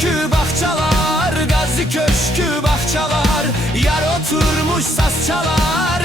köşkü bahçalar Gazi köşkü bahçalar. Yar oturmuş saz çalar.